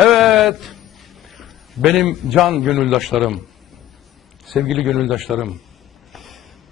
Evet. Benim can gönüldaşlarım, sevgili gönüldaşlarım.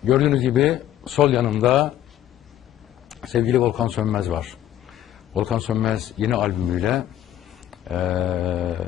Gördüğünüz gibi sol yanımda sevgili Volkan Sönmez var. Volkan Sönmez yeni albümüyle eee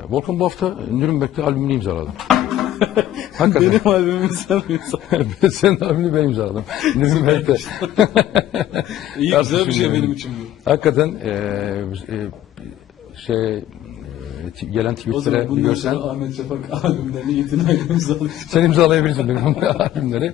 Volkan bu hafta Nürnberg'de albümünü imzaladı. Hakikaten. Benim albümümü sen mi imzaladın? Senin albümünü ben imzaladım. Nürnberg'de. İyi güzel bir şey benim için bu. Hakikaten e, şey e, t- gelen O tweetlere bir görsen Ahmet Şafak albümlerini itinayla imzalayacağım. sen imzalayabilirsin benim albümleri.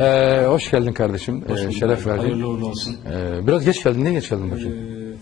Eee hoş geldin kardeşim. Eee, şeref verdin. Hayırlı uğurlu olsun. Eee, biraz geç geldin. Niye geç geldin bakayım? Ee,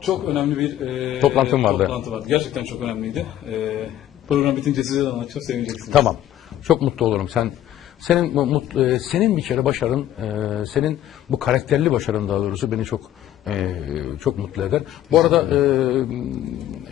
çok önemli bir e, Toplantım vardı. Toplantı vardı. Gerçekten çok önemliydi. E, program bitince size de anlatacağım, seveceksiniz. Tamam. Çok mutlu olurum. Sen senin mut, e, senin bir kere başarın, e, senin bu karakterli başarın daha doğrusu beni çok e, çok mutlu eder. Bu arada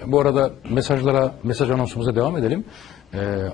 bu arada mesajlara, mesaj anonsumuza devam edelim.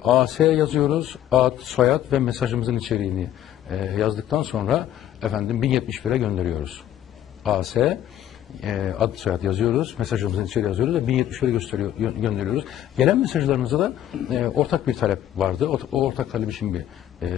AS yazıyoruz. Ad, soyad ve mesajımızın içeriğini yazdıktan sonra efendim 1071'e gönderiyoruz. AS e, ad soyad yazıyoruz, mesajımızın içeri yazıyoruz ve 1071'e gösteriyor, gö- gönderiyoruz. Gelen mesajlarınızda da e, ortak bir talep vardı. O, o ortak talebi şimdi e,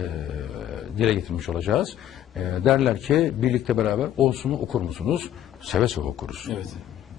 dile getirmiş olacağız. E, derler ki birlikte beraber olsunu okur musunuz? Seve seve okuruz. Evet.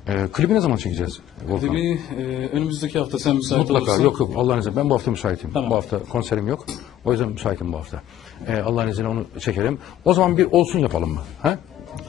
E, klibi ne zaman çekeceğiz Volkan? Tabii e, önümüzdeki hafta sen müsait Mutlaka olursan. yok yok Allah'ın izniyle ben bu hafta müsaitim. Tamam. Bu hafta konserim yok. O yüzden müsaitim bu hafta. Ee, Allah'ın izniyle onu çekelim. O zaman bir olsun yapalım mı? Ha?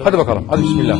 Hadi bakalım. Hadi bismillah.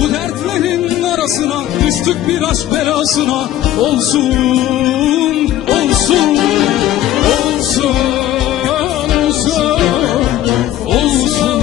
Bu dertlerin arasına Düştük bir aşk belasına. Olsun Olsun Olsun Olsun Olsun.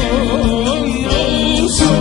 Olsun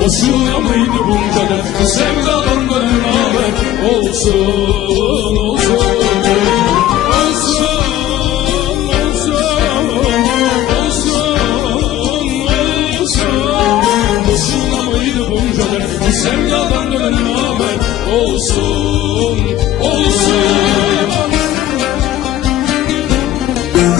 Boşuna mıydı bunca dert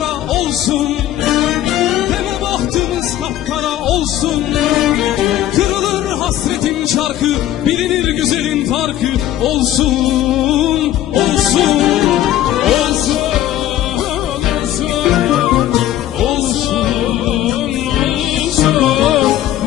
yara olsun. Deme bahtımız kapkara olsun. Kırılır hasretin çarkı Bilinir güzelin farkı. Olsun Olsun Olsun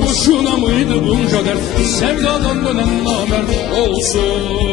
Boşuna mıydı bunca dert? Sevdadan dönen namer Olsun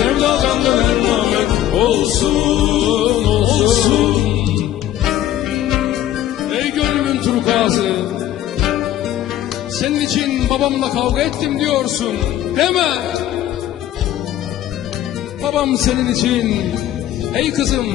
Sevdadan dönen namet olsun, olsun. Ey gönlümün turkuazı Senin için babamla kavga ettim diyorsun Deme Babam senin için Ey kızım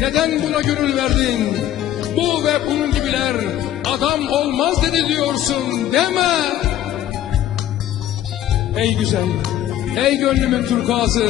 neden buna gönül verdin Bu ve bunun gibiler Adam olmaz dedi diyorsun Deme Ey güzel Ey gönlümün turkuazı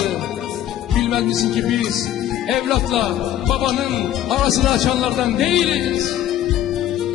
Bilmez misin ki biz Evlatla babanın arasını açanlardan değiliz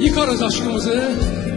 Yıkarız aşkımızı,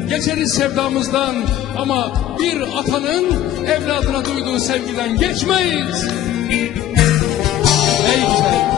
geçeriz sevdamızdan ama bir atanın evladına duyduğu sevgiden geçmeyiz. Ey güzel,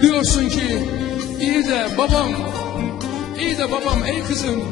diyorsun ki iyi de babam, iyi de babam ey kızım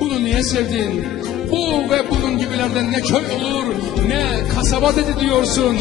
bu Bunu niye sevdin? Bu ve bunun gibilerden ne köy olur ne kasaba dedi diyorsun.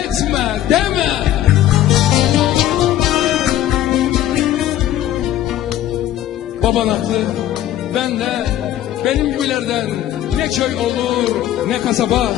Etme deme. Baban haklı. Ben de benim gibilerden ne köy olur ne kasaba.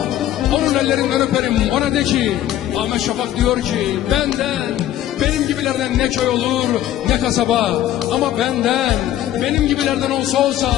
Onun ellerinden öperim ona de ki Ahmet Şafak diyor ki benden benim gibilerden ne köy olur ne kasaba. Ama benden benim gibilerden olsa olsa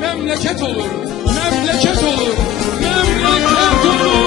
memleket olur. Memleket olur. Memleket olur.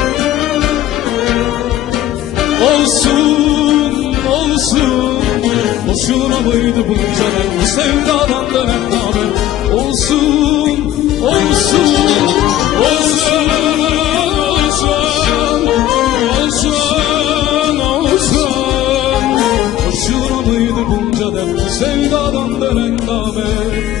Naber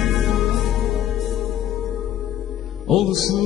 Olsun,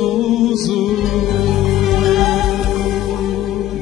olsun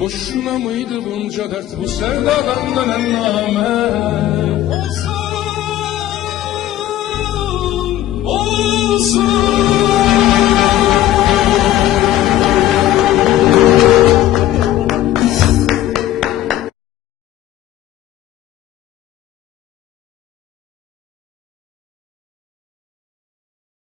Boşuna mıydı bunca dert bu sevdadan dönen name? olsun, olsun.